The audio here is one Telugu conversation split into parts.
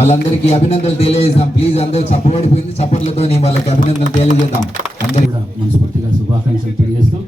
వాళ్ళందరికీ అభినందనలు తెలియజేద్దాం. ప్లీజ్ అందరికి సపోర్ట్ పోయింది సపోర్ట్లతో వాళ్ళకి అభినందనలు తెలియజేద్దాం. అందరికీ మనస్ఫూర్తిగా శుభాకాంక్షలు తెలియజేస్తూ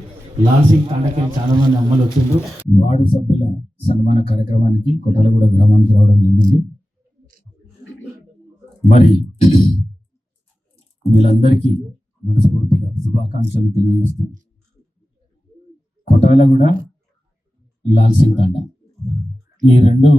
లాల్ సింగ్ తాండకి చాలా మంది అమ్మలు వచ్చిండ్రు. వార్డు సభ్యుల సన్మాన కార్యక్రమానికి కొట్టలగూడ గ్రామానికి రావడం జరిగింది. మరి వీళ్ళందరికీ మనస్ఫూర్తిగా శుభాకాంక్షలు తెలియజేస్తూ కొట్టాలగూడ లాల్సింగ్ సింగ్ ఈ రెండు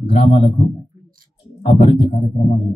గ్రామాలకు అభివృద్ధి కార్యక్రమాలు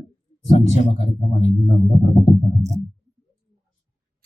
సంక్షేమ కార్యక్రమాలు ఎన్నున్నా కూడా ప్రభుత్వం తరఫున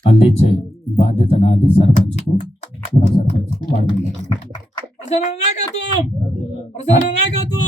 అందించే బాధ్యత నాది సర్పంచ్కు ఉప సర్పంచ్కు నాయకత్వం!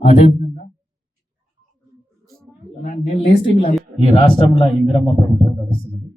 అదేవిధంగా ఈ రాష్ట్రంలో ఇందిరమ్మ ప్రభుత్వం నడుస్తున్నది.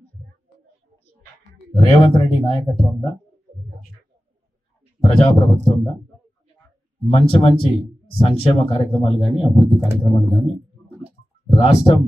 రేవంత్ రెడ్డి నాయకత్వంలో ప్రజాప్రభుత్వంలో మంచి మంచి సంక్షేమ కార్యక్రమాలు కానీ అభివృద్ధి కార్యక్రమాలు కానీ రాష్ట్రం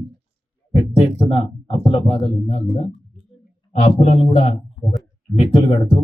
పెద్ద ఎత్తున అప్పుల బాధలు ఉన్నా కూడా ఆ అప్పులను కూడా ఒక మిత్తులు కడుతూ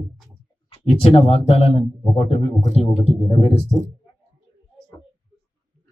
ఇచ్చిన వాగ్దానాలను ఒకటి ఒకటి ఒకటి నెరవేరుస్తూ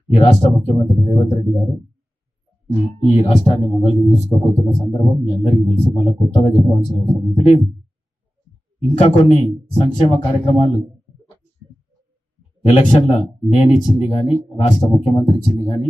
ఈ రాష్ట్ర ముఖ్యమంత్రి రేవంత్ రెడ్డి గారు ఈ- రాష్ట్రాన్ని మొదలుగా తీసుకోబోతున్న సందర్భం మీ అందరికీ తెలుసు. మళ్ళీ కొత్తగా చెప్పవలసిన అవసరం లేదు. ఇంకా కొన్ని సంక్షేమ కార్యక్రమాలు ఎలక్షన్ల నేను ఇచ్చింది కానీ రాష్ట్ర ముఖ్యమంత్రి ఇచ్చింది కానీ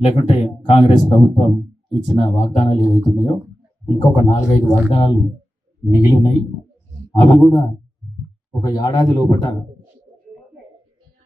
లేకుంటే కాంగ్రెస్ ప్రభుత్వం ఇచ్చిన వాగ్దానాలు ఏవైతున్నాయో ఇంకొక నాలుగైదు వాగ్దానాలు మిగిలి ఉన్నాయి. అవి కూడా ఒక ఏడాది లోపట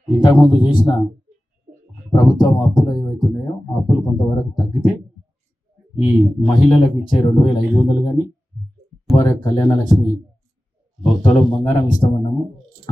ఇంతకుముందు చేసిన ప్రభుత్వం అప్పులు ఏవైతున్నాయో ఆ అప్పులు కొంతవరకు తగ్గితే ఈ మహిళలకు ఇచ్చే రెండు వేల ఐదు వందలు కానీ వారి కళ్యాణ లక్ష్మి తులం బంగారం ఇస్తామన్నాము.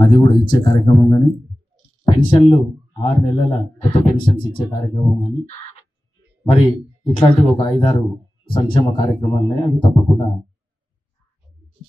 అది కూడా ఇచ్చే కార్యక్రమం కానీ పెన్షన్లు ఆరు నెలల కొత్త పెన్షన్స్ ఇచ్చే కార్యక్రమం కానీ మరి ఇట్లాంటి ఒక ఐదారు సంక్షేమ కార్యక్రమాలు ఉన్నాయి. అవి తప్పకుండా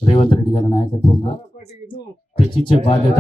రేవంత్ రెడ్డి గారి నాయకత్వంలో తెచ్చిచ్చే బాధ్యత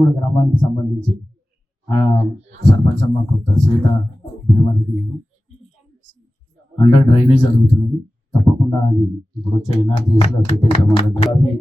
కూడా గ్రామానికి సంబంధించి సర్పంచ్ అమ్మ కొత్త శ్వేత భీమారెడ్డి గారు. అండర్ డ్రైనేజ్ జరుగుతున్నది తప్పకుండా అది ఇప్పుడు వచ్చే ఎన్ఆర్జీఎస్లో పెట్టేసాము గులాబీ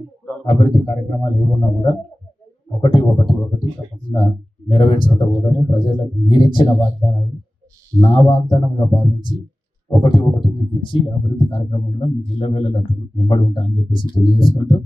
అభివృద్ధి కార్యక్రమాలు ఏమున్నా కూడా ఒకటి ఒకటి ఒకటి తప్పకుండా నెరవేర్చుకుంటూ పోదాము. ప్రజలకు మీరిచ్చిన వాగ్దానాలు నా వాగ్దానంగా భావించి ఒకటి ఒకటి మీకు ఇచ్చి అభివృద్ధి కార్యక్రమంలో మీకు ఇళ్ళ వేళలు నింబడి ఉంటా అని చెప్పేసి తెలియజేసుకుంటూ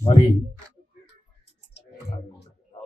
మరి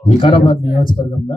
వికారాబాద్ నియోజకవర్గంలో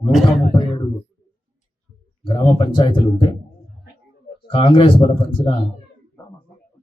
నూట ముప్పై ఏడు గ్రామ పంచాయతీలు ఉంటే కాంగ్రెస్ బలపరిచిన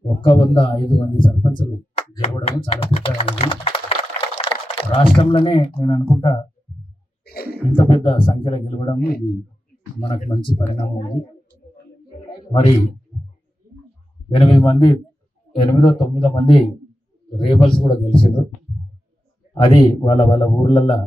ఒక్క వంద ఐదు మంది సర్పంచులు గెలవడం చాలా పెద్ద రాష్ట్రంలోనే నేను అనుకుంటా ఇంత పెద్ద సంఖ్యలో గెలవడం ఇది మనకు మంచి పరిణామం ఉంది. మరి ఎనిమిది మంది ఎనిమిదో తొమ్మిదో మంది రేబల్స్ కూడా గెలిచారు అది వాళ్ళ వాళ్ళ ఊర్లల్లో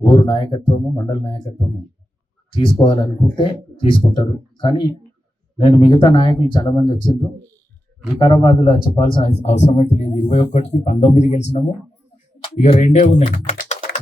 ఊరు నాయకత్వము మండల నాయకత్వము తీసుకోవాలనుకుంటే తీసుకుంటారు. కానీ నేను మిగతా నాయకులు చాలామంది వచ్చిండ్రు. వికారాబాద్లో చెప్పాల్సిన అవసరం అయితే లేదు. ఇరవై ఒక్కటికి పంతొమ్మిది గెలిచినాము. ఇక రెండే ఉన్నాయి.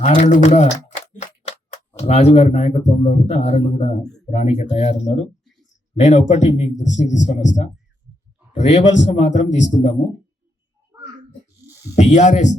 ఆ రెండు కూడా రాజుగారి నాయకత్వంలో ఉంటే ఆ రెండు కూడా రాణికి తయారున్నారు. నేను ఒక్కటి మీకు దృష్టికి తీసుకొని వస్తా. రేబల్స్ను మాత్రం తీసుకుందాము. టీఆర్ఎస్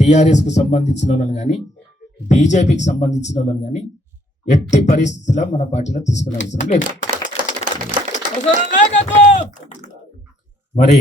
టీఆర్ఎస్కు సంబంధించిన వాళ్ళని కానీ బీజేపీకి సంబంధించిన వాళ్ళని కానీ ఎట్టి పరిస్థితుల్లో మన పార్టీలో తీసుకునే అవసరం లేదు. మరి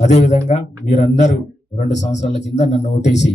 అదేవిధంగా మీరందరూ రెండు సంవత్సరాల కింద నన్ను ఓటేసి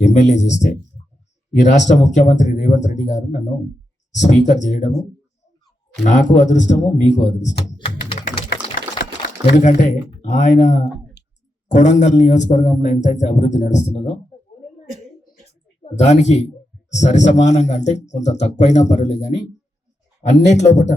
ఎమ్మెల్యే చేస్తే ఈ రాష్ట్ర ముఖ్యమంత్రి రేవంత్ రెడ్డి గారు నన్ను స్పీకర్ చేయడము నాకు అదృష్టము మీకు అదృష్టం ఎందుకంటే ఆయన కొడంగల్ నియోజకవర్గంలో ఎంతైతే అభివృద్ధి నడుస్తున్నదో దానికి సరిసమానంగా అంటే కొంత తక్కువైనా పర్వాలేదు కానీ అన్నిట్లోపట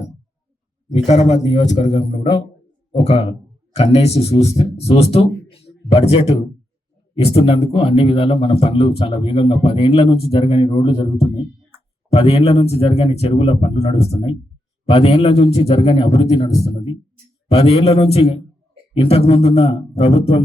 వికారాబాద్ నియోజకవర్గంలో కూడా ఒక కన్నేసి చూస్తే చూస్తూ బడ్జెట్ ఇస్తున్నందుకు అన్ని విధాలు మన పనులు చాలా వేగంగా పదేళ్ళ నుంచి జరగని రోడ్లు జరుగుతున్నాయి. పదేళ్ళ నుంచి జరగని చెరువుల పనులు నడుస్తున్నాయి. పదేళ్ళ నుంచి జరగని అభివృద్ధి నడుస్తున్నది. పదేళ్ళ నుంచి ఇంతకు ముందున్న ప్రభుత్వం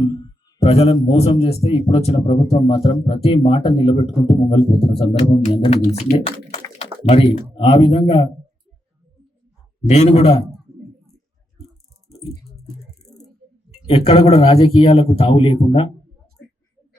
ప్రజలను మోసం చేస్తే ఇప్పుడు వచ్చిన ప్రభుత్వం మాత్రం ప్రతి మాట నిలబెట్టుకుంటూ ముంగలిపోతున్న సందర్భం మీ అందరికీ తెలిసిందే. మరి ఆ విధంగా నేను కూడా ఎక్కడ కూడా రాజకీయాలకు తావు లేకుండా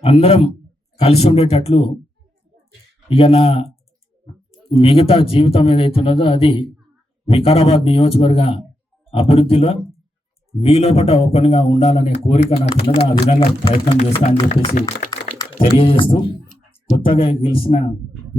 అందరం కలిసి ఉండేటట్లు ఇక నా మిగతా జీవితం ఏదైతున్నదో అది వికారాబాద్ నియోజకవర్గ అభివృద్ధిలో మీ లోపల ఓపెన్గా ఉండాలనే కోరిక నాకున్నది ఆ విధంగా ప్రయత్నం చేస్తా అని చెప్పేసి తెలియజేస్తూ కొత్తగా గెలిచిన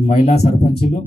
మహిళా సర్పంచులు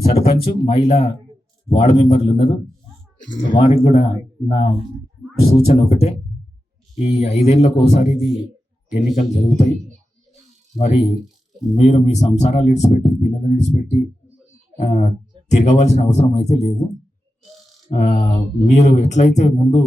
సర్పంచ్ మహిళా వార్డు మెంబర్లు ఉన్నారు. వారికి కూడా నా సూచన ఒకటే. ఈ ఐదేళ్ళకు ఒకసారి ఇది ఎన్నికలు జరుగుతాయి. మరి మీరు మీ సంసారాలు విడిచిపెట్టి పిల్లలను విడిచిపెట్టి తిరగవలసిన అవసరం అయితే లేదు. మీరు ఎట్లయితే ముందు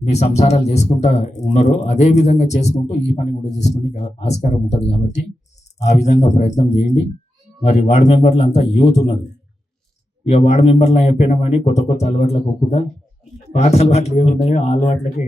మీ సంసారాలు చేసుకుంటా ఉన్నారో అదే విధంగా చేసుకుంటూ ఈ పని కూడా చేసుకుని ఆస్కారం ఉంటుంది కాబట్టి ఆ విధంగా ప్రయత్నం చేయండి. మరి వార్డు మెంబర్లు అంతా యూత్ ఉన్నారు. ఇక వార్డు మెంబర్లు అయిపోయినామని కొత్త కొత్త అలవాట్లకు ఒప్పుదా పాత అలవాట్లు ఏమున్నాయో ఆ అలవాట్లకే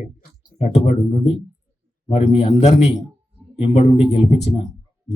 కట్టుబడి ఉండండి. మరి మీ అందరినీ ఎంబడి ఉండి గెలిపించిన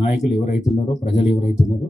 నాయకులు ఎవరైతున్నారో ప్రజలు ఎవరైతున్నారో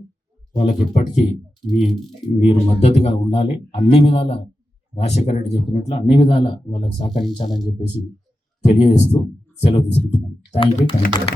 వాళ్ళకి ఎప్పటికీ మీ మీరు మద్దతుగా ఉండాలి. అన్ని విధాల రాజశేఖర రెడ్డి చెప్పినట్లు అన్ని విధాల వాళ్ళకి సహకరించాలని చెప్పేసి తెలియజేస్తూ సెలవు తీసుకుంటున్నాను. Thank you thank you.